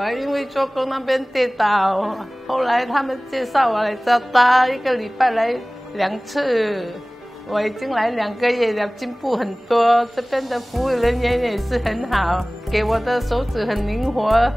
我还因为做工那边跌倒，后来他们介绍我来招大，一个礼拜来两次。我已经来两个月了，进步很多。这边的服务人员也是很好，给我的手指很灵活，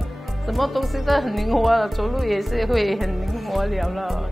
什么东西都很灵活了，走路也是会很灵活了了。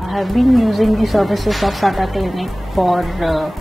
I have been using the services of SATA Clinic for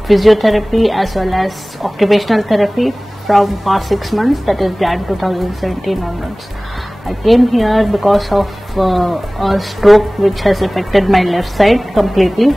physiotherapy as well as occupational therapy from past six months, that is Jan 2017 onwards. I came here because of uh, a stroke which has affected my left side completely.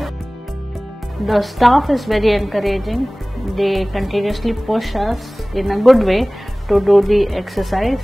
The staff is very encouraging. They continuously push us in a good way to do the exercise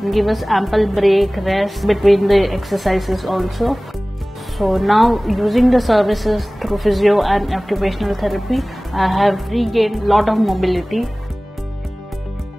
and give us ample break, rest between the exercises also. So now using the services through physio and occupational therapy, I have regained a lot of mobility.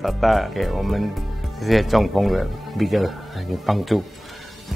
爸爸给我们这些中风的比较很有帮助，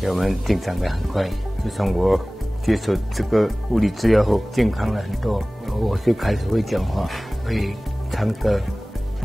给我们进展的很快。自从我接受这个物理治疗后，健康了很多，我就开始会讲话，会唱歌。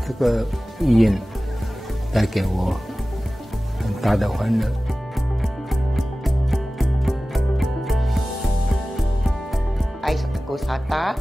这个医院带给我很大的欢乐。I go Sata.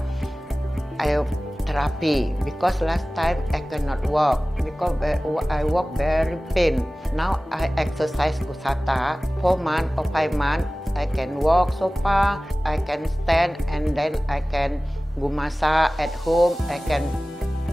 I therapy because last time I cannot walk because I walk very pain. Now I exercise kusata four months or five months. I can walk so far. I can stand and then I can go massage at home. I can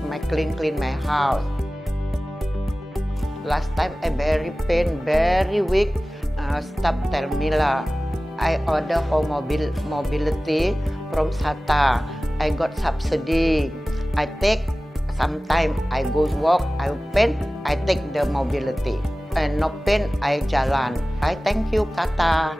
my clean clean my house. Last time I very pain, very weak. Uh, stop Termila. I order for mobil mobility from Sata. I got subsidy. I take sometimes I go walk, I pain, I take the mobility. And no pain, I jalan. I thank you, Tata.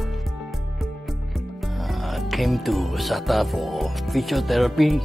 I came to Sata for physiotherapy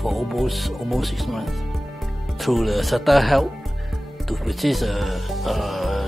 for almost almost six months. Through the Sata help to purchase a, a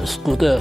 scooter,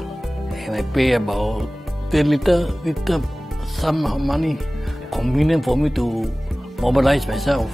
and I pay about 10 little, little sum of money. Convenient for me to mobilize myself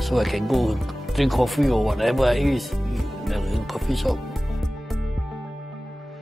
so I can go drink coffee or whatever I eat in a coffee shop.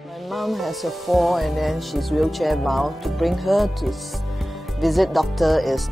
My mom has a fall and then she's wheelchair bound. To bring her to visit doctor is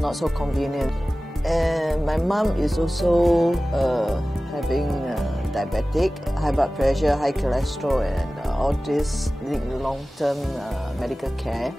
not so convenient. And my mom is also uh, having uh, diabetic, high blood pressure, high cholesterol, and uh, all this long-term uh, medical care.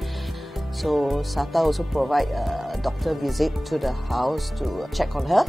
So SATA also provide a doctor visit to the house to check on her.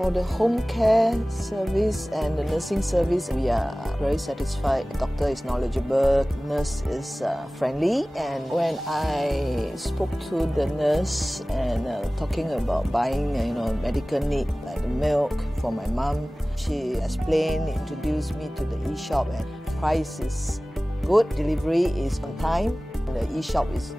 For the home care service and the nursing service, we are very satisfied. The doctor is knowledgeable, nurse is uh, friendly, and when I spoke to the nurse and uh, talking about buying, uh, you know, medical need like milk for my mom, she explained, introduced me to the e-shop, and price is good, delivery is on time, the e-shop is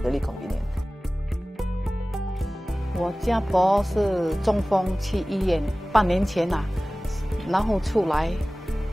really convenient. 我家婆是中风去医院，半年前呐、然后出来，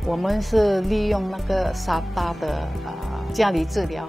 我们是利用那个沙大的啊、呃、家里治疗，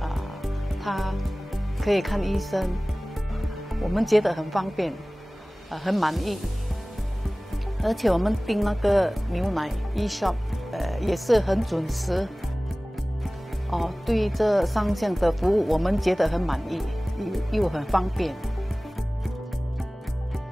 啊、呃，他可以看医生，我们觉得很方便，呃，很满意，而且我们订那个牛奶 e shop，呃，也是很准时。哦，对这上项的服务，我们觉得很满意，又又很方便。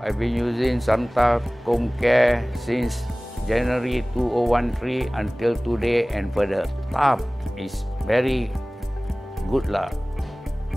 I've been using Santa Home Care since January 2013 until today and for the staff is very good lah.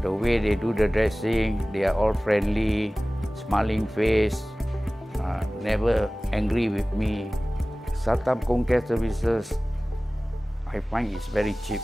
The way they do the dressing, they are all friendly, smiling face, uh, never angry with me. Satam Home Care services, I find it's very cheap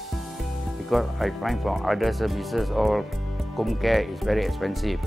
because I find from other services all home care is very expensive.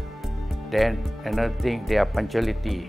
Then another thing, their punctuality.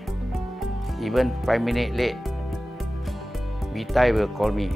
Even five minutes late, Vitai will call me,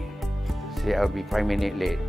say I'll be five minutes late.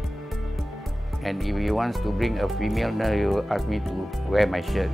And if he wants to bring a female nurse, he will ask me to wear my shirt.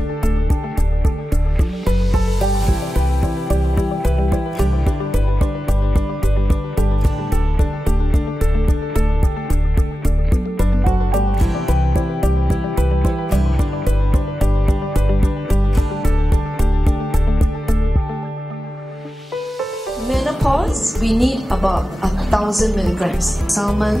We need about a thousand milligrams. Salmon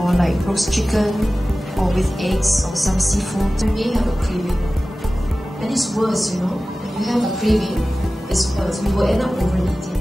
or like roast chicken or with eggs or some seafood. You may have a craving. And it's worse, you know. When you have a craving, it's worse. We will end up overeating.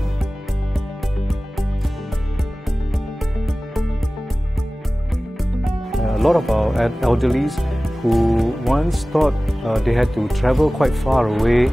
A lot of our elderlies who once thought uh, they had to travel quite far away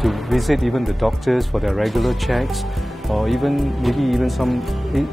to visit even the doctors for their regular checks or even maybe even some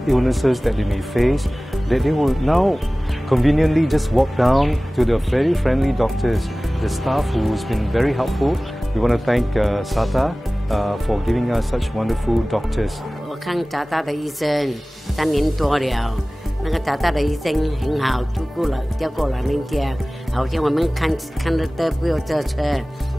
illnesses that they may face that they will now conveniently just walk down to the very friendly doctors the staff who's been very helpful we want to thank uh, SATA uh, for giving us such wonderful doctors 我看渣打的医生三年多了那个渣打的医生很好照顾了照顾老人家好像我们看看得到不用坐车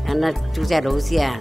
那住在楼下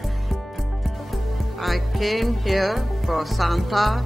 I came here for Santa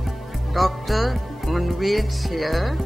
doctor on wheels here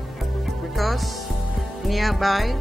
because nearby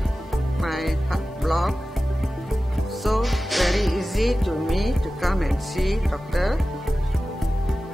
my block so very easy to me to come and see doctor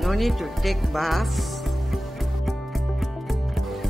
no need to take bus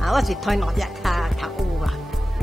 啊，我是推落日卡头乌啊，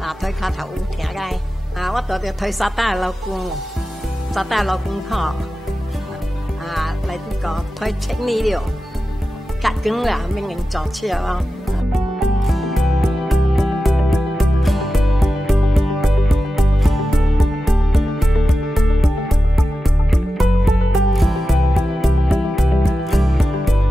啊推卡头乌听嘅，啊我到底推沙大老公，沙大老公靠。 来这个推七年了，隔梗啦，命人坐车啊。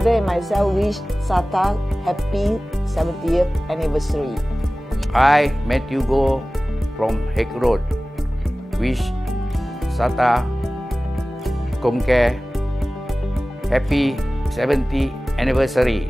mother and myself wish Sata happy 70th anniversary. I met you go from Hague Road. Wish Sata Comcare happy 70 anniversary.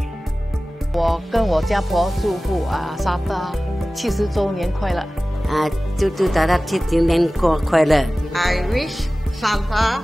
我跟我家婆祝福啊，沙达七十周年快乐！啊，祝祝大家七十年过快乐！I wish Santa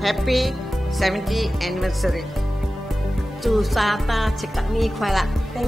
happy 70th anniversary. 祝沙达七十年快乐！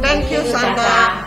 Thank you, Santa.